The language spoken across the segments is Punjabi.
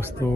ਦੋਸਤੋ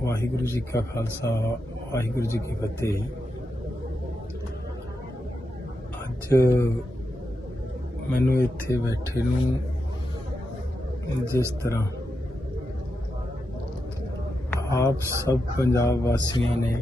ਵਾਹਿਗੁਰੂ ਜੀ ਕਾ ਖਾਲਸਾ, ਵਾਹਿਗੁਰੂ ਜੀ ਕੀ ਫਤਿਹ। ਅੱਜ ਮੈਨੂੰ ਇੱਥੇ ਬੈਠੇ ਨੂੰ ਜਿਸ ਤਰ੍ਹਾਂ ਆਪ ਸਭ ਪੰਜਾਬ ਵਾਸੀਆਂ ਨੇ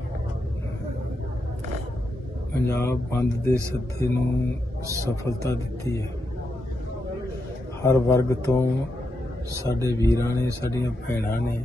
ਪੰਜਾਬ ਬੰਦ ਦੇ ਸੱਦੇ ਨੂੰ ਸਫਲਤਾ ਦਿੱਤੀ ਹੈ। ਹਰ ਵਰਗ ਤੋਂ ਸਾਡੇ ਵੀਰਾਂ ਨੇ, ਸਾਡੀਆਂ ਭੈਣਾਂ ਨੇ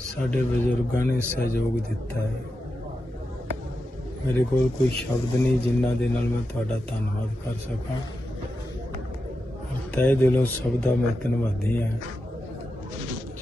ਸਾਡੇ ਬਜ਼ੁਰਗਾਂ ਨੇ ਸਹਿਯੋਗ ਦਿੱਤਾ ਹੈ। ਮੇਰੇ ਕੋਲ ਕੋਈ ਸ਼ਬਦ ਨਹੀਂ ਜਿਨ੍ਹਾਂ ਦੇ ਨਾਲ ਮੈਂ ਤੁਹਾਡਾ ਧੰਨਵਾਦ ਕਰ ਸਕਾਂ। ਔਰ ਦਿਲੋਂ ਸਭ ਦਾ ਮੈਂ ਧੰਨਵਾਦੀ ਹਾਂ,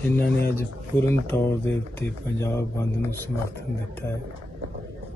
ਜਿਨ੍ਹਾਂ ਨੇ ਅੱਜ ਪੂਰਨ ਤੌਰ ਦੇ ਉੱਤੇ ਪੰਜਾਬ ਬੰਦ ਨੂੰ ਸਮਰਥਨ ਦਿੱਤਾ ਹੈ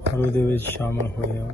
ਔਰ ਉਹਦੇ ਵਿੱਚ ਸ਼ਾਮਲ ਹੋਏ ਹਾਂ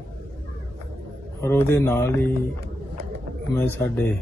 ਔਰ ਉਹਦੇ ਨਾਲ ਹੀ ਮੈਂ ਸਾਡੇ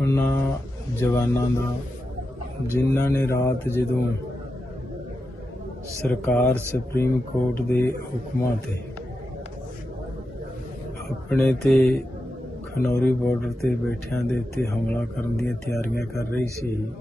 ਉਹਨਾਂ ਜਵਾਨਾਂ ਦਾ ਜਿਨ੍ਹਾਂ ਨੇ ਰਾਤ ਜਦੋਂ ਸਰਕਾਰ ਸੁਪਰੀਮ ਕੋਰਟ ਦੇ ਹੁਕਮਾਂ ਤੇ ਆਪਣੇ ਤੇ ਖਨੌਰੀ ਬਾਰਡਰ ਤੇ ਬੈਠਿਆਂ ਦੇ ਉੱਤੇ ਹਮਲਾ ਕਰਨ ਦੀਆਂ ਤਿਆਰੀਆਂ ਕਰ ਰਹੀ ਸੀ,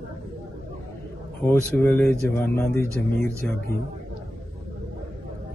ਉਸ ਵੇਲੇ ਜਵਾਨਾਂ ਦੀ ਜ਼ਮੀਰ ਜਾਗੀ।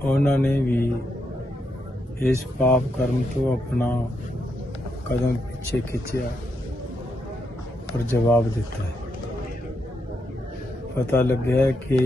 ਉਹਨਾਂ ਨੇ ਵੀ ਇਸ ਪਾਪ ਕਰਮ ਤੋਂ ਆਪਣਾ ਕਦਮ ਪਿੱਛੇ ਖਿੱਚਿਆ ਪਰ ਜਵਾਬ ਦਿੱਤਾ। ਪਤਾ ਲੱਗਿਆ ਕਿ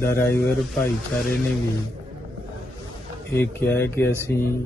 ਡਰਾਈਵਰ ਭਾਈਚਾਰੇ ਨੇ ਵੀ ਇਹ ਕਿਹਾ ਕਿ ਅਸੀਂ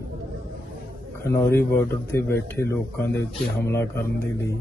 ਖਨੌਰੀ ਬਾਰਡਰ ਤੇ ਬੈਠੇ ਲੋਕਾਂ ਦੇ ਉੱਤੇ ਹਮਲਾ ਕਰਨ ਦੇ ਲਈ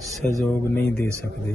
ਸਹਿਯੋਗ ਨਹੀਂ ਦੇ ਸਕਦੇ।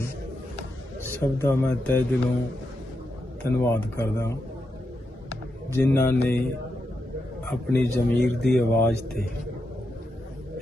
ਸਭ ਦਾ ਮੈਂ ਤਹਿ ਦਿਲੋਂ ਧੰਨਵਾਦ ਕਰਦਾ ਜਿਨ੍ਹਾਂ ਨੇ ਆਪਣੀ ਜ਼ਮੀਰ ਦੀ ਆਵਾਜ਼ ਤੇ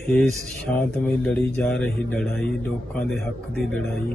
ਇਸ ਸ਼ਾਂਤਮਈ ਲੜੀ ਜਾ ਰਹੀ ਲੜਾਈ, ਲੋਕਾਂ ਦੇ ਹੱਕ ਦੀ ਲੜਾਈ,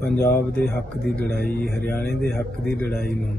ਪੰਜਾਬ ਦੇ ਹੱਕ ਦੀ ਲੜਾਈ, ਹਰਿਆਣੇ ਦੇ ਹੱਕ ਦੀ ਲੜਾਈ ਨੂੰ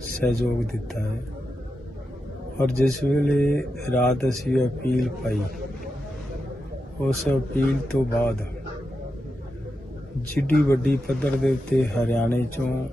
ਸਹਿਯੋਗ ਦਿੱਤਾ ਹੈ। ਔਰ ਜਿਸ ਵੇਲੇ ਰਾਤ ਅਸੀਂ ਅਪੀਲ ਪਾਈ, ਉਸ ਅਪੀਲ ਤੋਂ ਬਾਅਦ ਜਿੱਡੀ ਵੱਡੀ ਪੱਧਰ ਦੇ ਉੱਤੇ ਹਰਿਆਣੇ ਚੋਂ,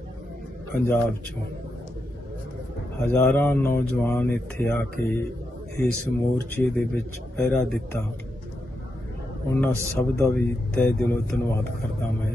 ਪੰਜਾਬ ਚੋਂ ਹਜ਼ਾਰਾਂ ਨੌਜਵਾਨ ਇੱਥੇ ਆ ਕੇ ਇਸ ਮੋਰਚੇ ਦੇ ਵਿੱਚ ਪਹਿਰਾ ਦਿੱਤਾ। ਉਹਨਾਂ ਸਭ ਦਾ ਵੀ ਤਹਿ ਦਿਲੋਂ ਧੰਨਵਾਦ ਕਰਦਾ ਮੈਂ,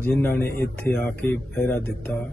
ਜਿਨ੍ਹਾਂ ਨੇ ਇੱਥੇ ਆ ਕੇ ਪਹਿਰਾ ਦਿੱਤਾ।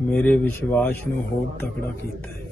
ਮੇਰੇ ਵਿਸ਼ਵਾਸ ਨੂੰ ਹੋਰ ਤਕੜਾ ਕੀਤਾ ਹੈ।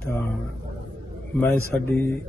ਤਾਂ ਮੈਂ ਸਾਡੀ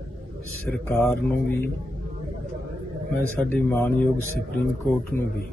ਸਰਕਾਰ ਨੂੰ ਵੀ, ਮੈਂ ਸਾਡੀ ਮਾਨਯੋਗ ਸੁਪਰੀਮ ਕੋਰਟ ਨੂੰ ਵੀ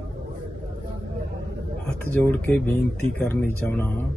ਹੱਥ ਜੋੜ ਕੇ ਬੇਨਤੀ ਕਰਨੀ ਚਾਹਣਾ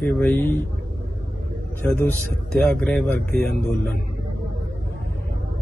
ਕਿ ਬਈ ਜਦੋਂ ਸਤਿਆਗ੍ਰਹਿ ਵਰਗੇ ਅੰਦੋਲਨ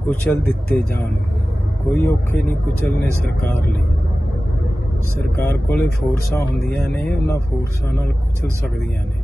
ਕੁਚਲ ਦਿੱਤੇ ਜਾਣ, ਕੋਈ ਔਖੇ ਨਹੀਂ ਕੁਚਲਨੇ ਸਰਕਾਰ ਲਈ। ਸਰਕਾਰ ਕੋਲੇ ਫੋਰਸਾਂ ਹੁੰਦੀਆਂ ਨੇ, ਉਹਨਾਂ ਫੋਰਸਾਂ ਨਾਲ ਕੁਚਲ ਸਕਦੀਆਂ ਨੇ।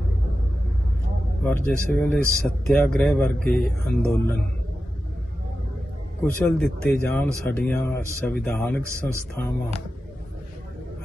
ਪਰ ਜਿਸ ਵੇਲੇ ਸਤਿਆਗ੍ਰਹਿ ਵਰਗੇ ਅੰਦੋਲਨ ਕੁਚਲ ਦਿੱਤੇ ਜਾਣ, ਸਾਡੀਆਂ ਸੰਵਿਧਾਨਕ ਸੰਸਥਾਵਾਂ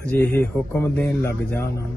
ਅਜਿਹੇ ਹੁਕਮ ਦੇਣ ਲੱਗ ਜਾਣ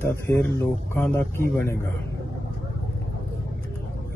ਤਾਂ ਫਿਰ ਲੋਕਾਂ ਦਾ ਕੀ ਬਣੇਗਾ?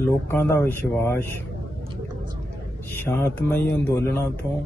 ਲੋਕਾਂ ਦਾ ਵਿਸ਼ਵਾਸ ਸ਼ਾਂਤਮਈ ਅੰਦੋਲਨਾਂ ਤੋਂ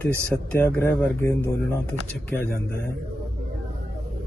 ਤੇ ਸਤਿਆਗ੍ਰਹਿ ਵਰਗੇ ਅੰਦੋਲਨਾਂ ਤੋਂ ਚੱਕਿਆ ਜਾਂਦਾ ਹੈ।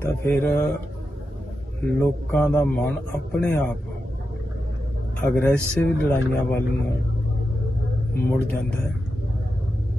ਤਾਂ ਫਿਰ ਲੋਕਾਂ ਦਾ ਮਨ ਆਪਣੇ ਆਪ ਅਗਰੈਸਿਵ ਲੜਾਈਆਂ ਵੱਲ ਨੂੰ ਮੁੜ ਜਾਂਦਾ ਹੈ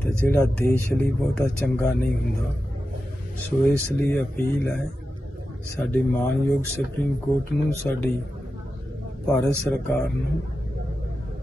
ਤੇ ਜਿਹੜਾ ਦੇਸ਼ ਲਈ ਬਹੁਤਾ ਚੰਗਾ ਨਹੀਂ ਹੁੰਦਾ ਸੋ ਇਸ ਲਈ ਅਪੀਲ ਹੈ, ਸਾਡੇ ਮਾਨਯੋਗ ਸੁਪਰੀਮ ਕੋਰਟ ਨੂੰ, ਸਾਡੀ ਭਾਰਤ ਸਰਕਾਰ ਨੂੰ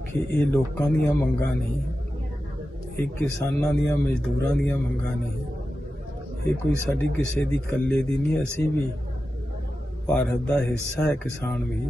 ਕਿ ਇਹ ਲੋਕਾਂ ਦੀਆਂ ਮੰਗਾਂ ਨਹੀਂ, ਇਹ ਕਿਸਾਨਾਂ ਦੀਆਂ, ਮਜ਼ਦੂਰਾਂ ਦੀਆਂ ਮੰਗਾਂ ਨਹੀਂ, ਇਹ ਕੋਈ ਸਾਡੀ ਕਿਸੇ ਦੀ ਇਕੱਲੇ ਦੀ ਨਹੀਂ, ਅਸੀਂ ਵੀ ਭਾਰਤ ਦਾ ਹਿੱਸਾ ਹੈ ਕਿਸਾਨ ਵੀ,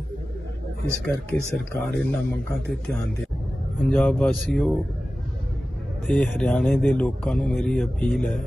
ਇਸ ਕਰਕੇ ਸਰਕਾਰ ਇਹਨਾਂ ਮੰਗਾਂ ਤੇ ਧਿਆਨ ਦੇ। ਪੰਜਾਬ ਵਾਸੀਓ ਤੇ ਹਰਿਆਣੇ ਦੇ ਲੋਕਾਂ ਨੂੰ ਮੇਰੀ ਅਪੀਲ ਹੈ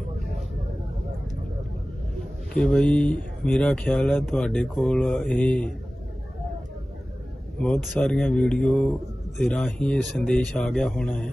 ਕਿ ਬਈ ਮੇਰਾ ਖਿਆਲ ਹੈ ਤੁਹਾਡੇ ਕੋਲ ਇਹ ਬਹੁਤ ਸਾਰੀਆਂ ਵੀਡੀਓ ਦੇ ਰਾਹੀਂ ਇਹ ਸੰਦੇਸ਼ ਆ ਗਿਆ ਹੋਣਾ ਹੈ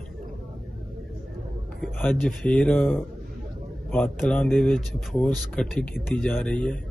ਕਿ ਅੱਜ ਫੇਰ ਪਾਤਲਾਂ ਦੇ ਵਿੱਚ ਫੋਰਸ ਇਕੱਠੀ ਕੀਤੀ ਜਾ ਰਹੀ ਹੈ।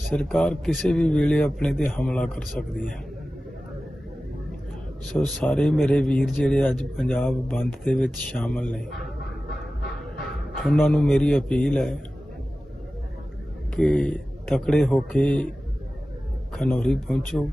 ਸਰਕਾਰ ਕਿਸੇ ਵੀ ਵੇਲੇ ਆਪਣੇ ਤੇ ਹਮਲਾ ਕਰ ਸਕਦੀ ਹੈ। ਸੋ ਸਾਰੇ ਮੇਰੇ ਵੀਰ ਜਿਹੜੇ ਅੱਜ ਪੰਜਾਬ ਬੰਦ ਦੇ ਵਿੱਚ ਸ਼ਾਮਲ ਨੇ, ਉਹਨਾਂ ਨੂੰ ਮੇਰੀ ਅਪੀਲ ਹੈ ਕਿ ਤਕੜੇ ਹੋ ਕੇ ਖਨੌਰੀ ਪਹੁੰਚੋ।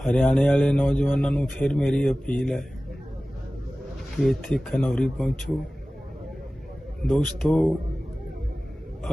ਹਰਿਆਣੇ ਵਾਲੇ ਨੌਜਵਾਨਾਂ ਨੂੰ ਫਿਰ ਮੇਰੀ ਅਪੀਲ ਹੈ ਕਿ ਇੱਥੇ ਖਨੌਰੀ ਪਹੁੰਚੋ। ਦੋਸਤੋ,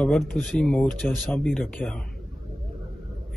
ਅਗਰ ਤੁਸੀਂ ਮੋਰਚਾ ਸਾਂਭੀ ਰੱਖਿਆ,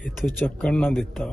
ਇੱਥੋਂ ਚੱਕਣ ਨਾ ਦਿੱਤਾ,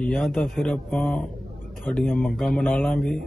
ਜਾਂ ਤਾਂ ਫਿਰ ਆਪਾਂ ਤੁਹਾਡੀਆਂ ਮੰਗਾਂ ਮਨਾ ਲਾਂਗੇ,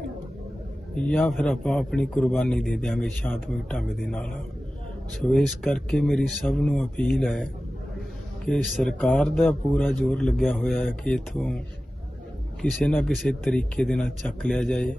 ਜਾਂ ਫਿਰ ਆਪਾਂ ਆਪਣੀ ਕੁਰਬਾਨੀ ਦੇ ਦਿਆਂਗੇ ਸ਼ਾਂਤਮਈ ਢੰਗ ਦੇ ਨਾਲ। ਸੋ ਇਸ ਕਰਕੇ ਮੇਰੀ ਸਭ ਨੂੰ ਅਪੀਲ ਹੈ ਕਿ ਸਰਕਾਰ ਦਾ ਪੂਰਾ ਜ਼ੋਰ ਲੱਗਿਆ ਹੋਇਆ ਹੈ ਕਿ ਇਥੋਂ ਕਿਸੇ ਨਾ ਕਿਸੇ ਤਰੀਕੇ ਦੇ ਨਾਲ ਚੱਕ ਲਿਆ ਜਾਏ।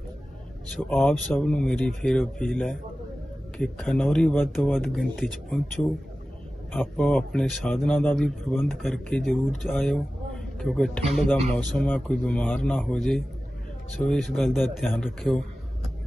ਸੋ ਆਪ ਸਭ ਨੂੰ ਮੇਰੀ ਫਿਰ ਅਪੀਲ ਹੈ ਕਿ ਖਨੌਰੀ ਵੱਧ ਤੋਂ ਵੱਧ ਗਿਣਤੀ 'ਚ ਪਹੁੰਚੋ। ਆਪੋ ਆਪਣੇ ਸਾਧਨਾਂ ਦਾ ਵੀ ਪ੍ਰਬੰਧ ਕਰਕੇ ਜ਼ਰੂਰ ਆਇਓ, ਕਿਉਂਕਿ ਠੰਡ ਦਾ ਮੌਸਮ ਹੈ ਕੋਈ ਬਿਮਾਰ ਨਾ ਹੋ ਜੇ। ਸੋ ਇਸ ਗੱਲ ਦਾ ਧਿਆਨ ਰੱਖਿਓ।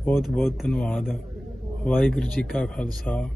ਬਹੁਤ ਬਹੁਤ ਧੰਨਵਾਦ। ਵਾਹਿਗੁਰੂ ਜੀ ਕਾ ਖਾਲਸਾ।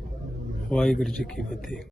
ਵਾਹਿਗੁਰੂ ਜੀ ਕੀ ਫਤਿਹ।